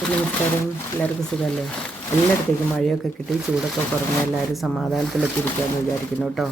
നമസ്കാരം. എല്ലാവർക്കും സുഖമല്ലേ? എല്ലായിടത്തേക്കും മഴയൊക്കെ കിട്ടി ചൂടൊക്കെ കുറഞ്ഞ് എല്ലാവരും സമാധാനത്തിലൊക്കെ ഇരിക്കാമെന്ന് വിചാരിക്കുന്നു കേട്ടോ.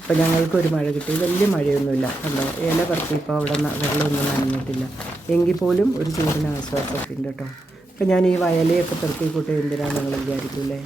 അപ്പോൾ ഞങ്ങൾക്ക് ഒരു മഴ കിട്ടി. വലിയ മഴയൊന്നുമില്ല. കണ്ടോ? ഇല പറത്തി ഇപ്പോൾ അവിടെ വെള്ളമൊന്നും നനഞ്ഞിട്ടില്ല. എങ്കിൽ പോലും ഒരു ചൂടിന് ആശ്വാസമൊക്കെ ഉണ്ട് കേട്ടോ. അപ്പോൾ ഞാൻ ഈ വയലയൊക്കെ പെറുക്കി കൂട്ടി എന്തിനാണ് നിങ്ങൾ വിചാരിക്കൂലേ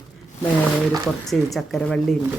ഒരു കുറച്ച് ചക്കരവള്ളി ഉണ്ട്.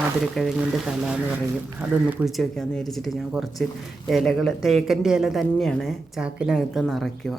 മധുരക്കിഴങ്ങിന്റെ തല എന്ന് പറയും. അതൊന്ന് കുഴിച്ച് വെക്കാമെന്ന് വിചാരിച്ചിട്ട് ഞാൻ കുറച്ച് ഇലകൾ തേക്കന്റെ ഇല തന്നെയാണ് ചാക്കിനകത്ത് നിറയ്ക്കുക.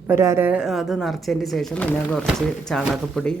അപ്പോൾ ഒരു അര അത് നിറച്ചതിന്റെ ശേഷം പിന്നെ കുറച്ച് ചാണകപ്പൊടി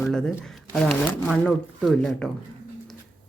ഉള്ളത്. അതാണ്. മണ്ണ് ഒട്ടുമില്ല കേട്ടോ.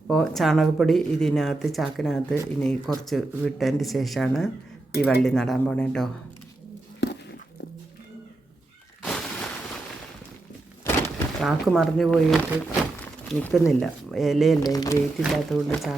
അപ്പോൾ ചാണകപ്പൊടി ഇതിനകത്ത് ചാക്കിനകത്ത് ഇനി കുറച്ച് വിട്ടതിന്റെ ശേഷമാണ് ഈ വള്ളി നടാൻ പോണേ കേട്ടോ. ചാക്ക് മറിഞ്ഞു പോയിട്ട് നിൽക്കുന്നില്ല. ഇലയല്ലേ വെയിറ്റ് ഇല്ലാത്തതുകൊണ്ട് ചാ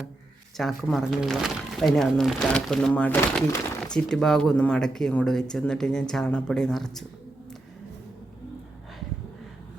ചാക്ക് മറിഞ്ഞു പോകും അതിനകത്തൊന്നും ചാക്കൊന്ന് മടക്കി ചുറ്റുഭാഗം ഒന്ന് മടക്കി അങ്ങോട്ട് വെച്ച് എന്നിട്ട് ഞാൻ ചാണകപ്പൊടി നിറച്ചു.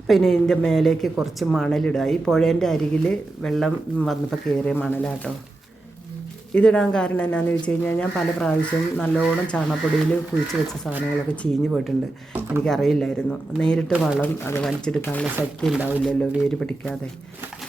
പിന്നെ ഇതിന്റെ മേലേക്ക് കുറച്ച് മണലിടുക ഈ പുഴേന്റെ അരികിൽ വെള്ളം വന്നപ്പോൾ കയറിയ മണലാട്ടോ. ഇതിടാൻ കാരണം എന്നാന്ന് വെച്ച് കഴിഞ്ഞാൽ ഞാൻ പല പ്രാവശ്യവും നല്ലോണം ചാണപ്പൊടിയിൽ കുഴിച്ച് വെച്ച സാധനങ്ങളൊക്കെ ചീഞ്ഞ് പോയിട്ടുണ്ട്. എനിക്കറിയില്ലായിരുന്നു. നേരിട്ട് വളം അത് വലിച്ചെടുക്കാനുള്ള ശക്തി ഉണ്ടാവില്ലല്ലോ വേര് പിടിക്കാതെ.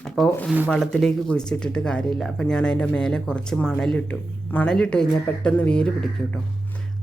അപ്പോൾ വളത്തിലേക്ക് കുഴിച്ചിട്ടിട്ട് കാര്യമില്ല. അപ്പോൾ ഞാൻ അതിന്റെ മേലെ കുറച്ച് മണലിട്ടു. മണലിട്ട് കഴിഞ്ഞാൽ പെട്ടെന്ന് വേര് പിടിക്കും കേട്ടോ.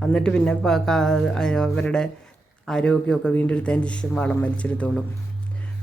എന്നിട്ട് പിന്നെ അവരുടെ ആരോഗ്യമൊക്കെ വീണ്ടെടുത്തതിന് ശേഷം വളം വലിച്ചെടുത്തോളും.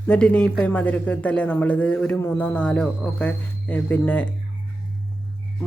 എന്നിട്ട് ഇനിയിപ്പം മധുരക്കത്തല്ലേ നമ്മളിത് ഒരു മൂന്നോ നാലോ ഒക്കെ പിന്നെ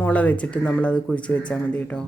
മുള വെച്ചിട്ട് നമ്മളത് കുഴിച്ച് വെച്ചാൽ മതി കേട്ടോ.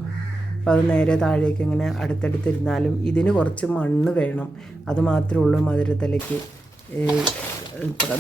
അപ്പോൾ അത് നേരെ താഴേക്ക് ഇങ്ങനെ അടുത്തടുത്തിരുന്നാലും ഇതിന് കുറച്ച് മണ്ണ് വേണം. അത് മാത്രമേ ഉള്ളൂ മധുരത്തിലേക്ക്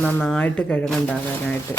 നന്നായിട്ട് കിഴങ്ങുണ്ടാകാനായിട്ട്.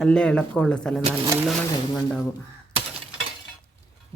നല്ല ഇളക്കമുള്ള സ്ഥലം നല്ലോണം കിഴങ്ങുണ്ടാകും.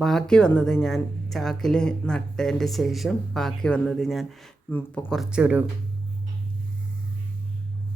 ബാക്കി വന്നത് ഞാൻ ചാക്കിൽ നട്ടതിന്റെ ശേഷം ബാക്കി വന്നത് ഞാൻ ഇപ്പോൾ കുറച്ചൊരു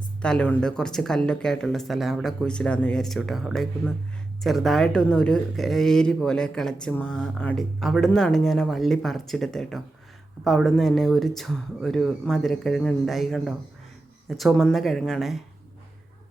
സ്ഥലമുണ്ട്. കുറച്ച് കല്ലൊക്കെ ആയിട്ടുള്ള സ്ഥലം അവിടെ കുഴിച്ചിടാമെന്ന് വിചാരിച്ചു കേട്ടോ. അവിടേക്കൊന്ന് ചെറുതായിട്ടൊന്ന് ഒരു ഏരി പോലെ കിളച്ച് മാ ആടി. അവിടെ നിന്നാണ് ഞാൻ ആ വള്ളി പറിച്ചെടുത്തത് കേട്ടോ. അപ്പോൾ അവിടെ നിന്ന് തന്നെ ഒരു ചോ ഒരു മധുരക്കിഴങ്ങ് ഉണ്ടായി കണ്ടോ? ചുമന്ന കിഴങ്ങാണേ.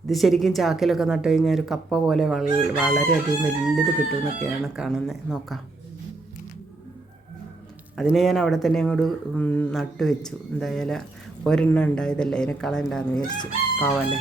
ഇത് ശരിക്കും ചാക്കിലൊക്കെ നട്ട് കഴിഞ്ഞാൽ ഒരു കപ്പ പോലെ വള- വളരെയധികം വലുത് കിട്ടുമെന്നൊക്കെയാണ് കാണുന്നത് നോക്കാം. അതിനെ ഞാൻ അവിടെ തന്നെ അങ്ങോട്ട് നട്ട് വെച്ചു എന്തായാലും ഒരെണ്ണം ഉണ്ടായതല്ലേ? അതിനെ കളയണ്ടെന്ന് വിചാരിച്ചു. പാവല്ലേ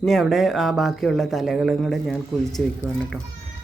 ഇനി അവിടെ ആ ബാക്കിയുള്ള തലകളും കൂടെ ഞാൻ കുഴിച്ച് വെക്കുവാണ് കേട്ടോ.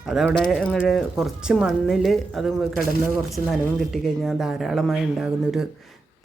അതവിടെ അങ്ങനെ കുറച്ച് മണ്ണിൽ അത് കിടന്ന് കുറച്ച് നനവും കിട്ടിക്കഴിഞ്ഞാൽ ധാരാളമായി ഉണ്ടാകുന്നൊരു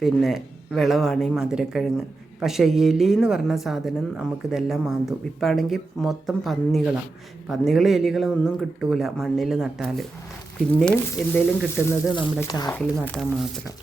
പിന്നെ വിളവാണ് ഈ മധുരക്കിഴങ്ങ്. പക്ഷേ എലി എന്ന് പറഞ്ഞ സാധനം നമുക്കിതെല്ലാം മാന്തും. ഇപ്പം ആണെങ്കിൽ മൊത്തം പന്നികളാണ് പന്നികൾ എലികളും ഒന്നും കിട്ടൂല മണ്ണിൽ നട്ടാൽ പിന്നെയും എന്തെങ്കിലും കിട്ടുന്നത് നമ്മുടെ ചാക്കിൽ നട്ടാൽ മാത്രം.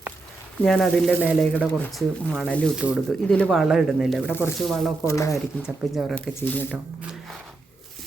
ഞാൻ അതിന്റെ മേലെ കൂടെ കുറച്ച് മണൽ ഇട്ട് കൊടുത്തു. ഇതിൽ വളം ഇടുന്നില്ല. ഇവിടെ കുറച്ച് വളമൊക്കെ ഉള്ളതായിരിക്കും ചപ്പും ചോറൊക്കെ ചെയ്യും കേട്ടോ.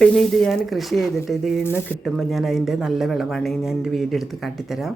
പിന്നെ ഇത് ഞാൻ കൃഷി ചെയ്തിട്ട് ഇതിൽ നിന്ന് കിട്ടുമ്പോൾ ഞാൻ അതിന്റെ നല്ല വിളവാണെങ്കിൽ ഞാൻ എന്റെ വീടെടുത്ത് കാട്ടിത്തരാം.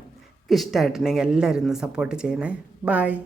ഇഷ്ടമായിട്ടുണ്ടെങ്കിൽ എല്ലാവരും ഒന്ന് സപ്പോർട്ട് ചെയ്യണേ. ബായ്